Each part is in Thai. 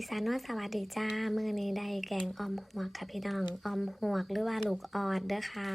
อีสานว่าสวัสดีจ้ามื้อนี้ได้แกงออมหวกค่ะพี่น้องออมหวกหรือว่าลูกออดเด้อค่ะ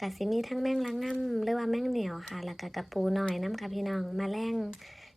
กะสิมีทั้งแมงลังน้ำหรือว่าแมงเหนียวค่ะ แล้วก็กระปูหน่อยน้ำค่ะพี่น้องมาแรง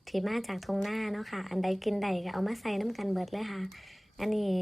ที่มาจากทงหน้าเนาะค่ะ อันใดกินใดก็เอามาใส่น้ำกันเบิดเลยค่ะ อันนี้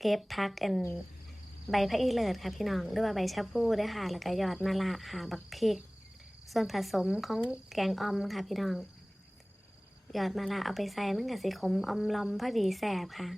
เก็บพักอันใบพระอีเลิศค่ะพี่น้องหรือว่าใบชะพูเด้วยค่ะ แล้วก็ยอดมะละค่ะบักพริก ส่วนผสมของแกงออมค่ะพี่น้อง ยอดมาละเอาไปใส่มันกับสีขมอมลอมพอดีแสบค่ะ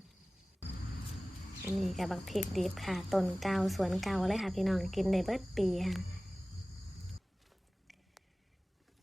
อันนี้กับบักพริกดิบค่ะต้นเกาสวนเกาเลยค่ะ พี่น้องกินได้เบิดปีค่ะ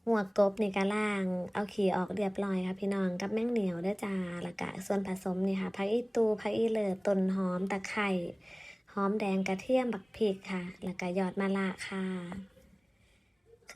หัวกบนี่ก็ล่าง เอาขี่ออกเรียบร้อยค่ะพี่น้องกับแมงเหนียวด้อจ้าล้วก็ส่วนผสมนี่ค่ะผักอีตูผักอีเลิศต้นหอมตะไคร่หอมแดงกระเทียมบักพริกค่ะแล้วก็ยอดมะละค่ะ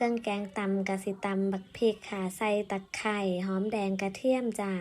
เครื่องแกงตำกะสิตำบักพริกค่ะใส่ตะไคร่หอมแดงกระเทียมจ้า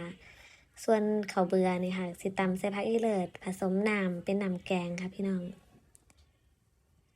ส่วนข้าวเบือนี่ค่ะ สิตำใส่ผักอีเลิศผสมน้ำเป็นน้ำแกงค่ะพี่น้อง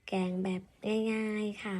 แกงแบบง่ายๆค่ะ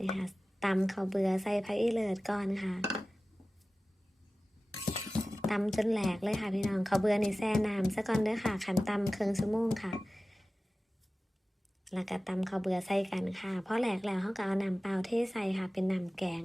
นี่ค่ะตำข้าวเบือใส่ผักอีเลิศก่อนค่ะตำจนแหลกเลยค่ะพี่น้องข้าวเบือนี่แช่น้ำซะก่อนเด้อค่ะขันตำเครื่องชั่วโมงค่ะ แล้วก็ตำข้าวเบือใส่กันค่ะพอแหลกแล้วเขาก็เอาน้ำเปล่าเทใส่ค่ะ เป็นน้ำแกง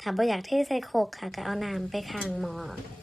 ถ้าบ่อยากเทใส่โคกค่ะ ก็เอาน้ำไปข้างหม้อ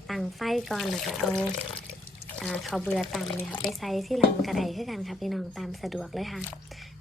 ตั้งไฟก่อนแล้วก็เอาอ่าข้าวเบือตำเนี่ยค่ะ ไปใส่ที่หลังกระไดคือกันค่ะพี่น้องตามสะดวกเลยค่ะ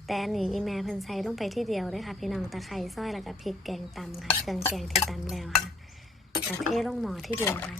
แต่อันนี้อีแม่เพิ่นใส่ลงไปที่เดียวเลยค่ะ พี่น้องตะไคร้ซอยแล้วก็พริกแกงตำค่ะ เครื่องแกงที่ตำแล้วค่ะกระเทลงหม้อที่เดียวค่ะ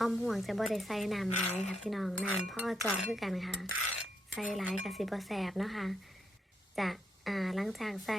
ออมห่วงจะบ่ได้ใส่น้ำร้ายค่ะพี่น้องน้ำพ่อจาะคือกันค่ะ ใส่ร้ายกับสิบแสบเนาะค่ะจากอ่าหลังจากใส่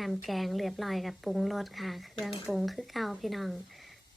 น้ำแกงเรียบร้อยกับปรุงรสค่ะ เครื่องปรุงคือเก่าพี่น้อง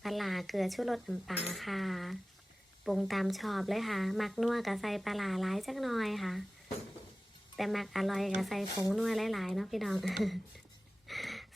ปลาเกลือชูรสน้ำปลาค่ะปรุงตามชอบเลยค่ะ มักนัวกับใส่ปลาร้าร้ายจักหน่อยค่ะ แต่มักอร่อยกับใส่ผงนัวหลายๆเนาะพี่น้อง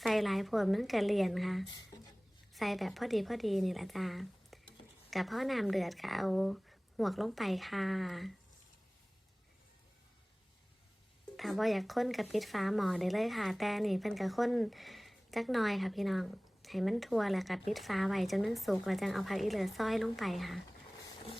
ใส่หลายผลมันกระเลียนค่ะ ใส่แบบพอดีพอดีนี่แหละจ้า กับพ่อน้ำเดือดค่ะเอาหวกลงไปค่ะ ถ้าว่อยากค้นกับปิดฟ้าหมอได้เลยค่ะ แต่นี่เป็นกับค้นจักน่อยค่ะพี่น้อง ให้มันทั่วแล้วกับปิดฟ้าไว้จนมันสุกแล้วจังเอาผักอีเหลือซอยลงไปค่ะ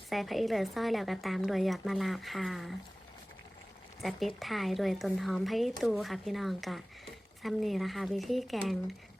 ใส่ผักอีเหลือซอยแล้วก็ตามด้วยยอดมะระค่ะ จะปิดท้ายด้วยต้นหอมผักอีตูค่ะพี่น้องกะซ้ำนี่นะคะวิธีแกง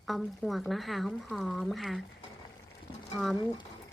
อมหวกนะคะหอมหอมๆค่ะ หอม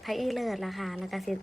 พระอีเลิศละค่ะ แล้วก็สิ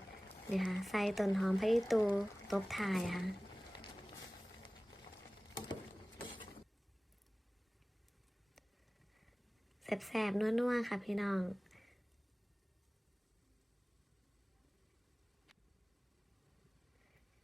นี่ค่ะใส่ต้นหอมพระอีตูตบทายค่ะแสบๆนัวๆค่ะพี่น้อง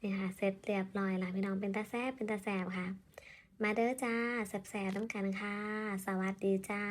นี่ค่ะเสร็จเรียบร้อยละพี่น้องเป็นตาแซบเป็นตาแสบค่ะ มาเด้อจ้าแสบๆต้องกันค่ะ สวัสดีจ้า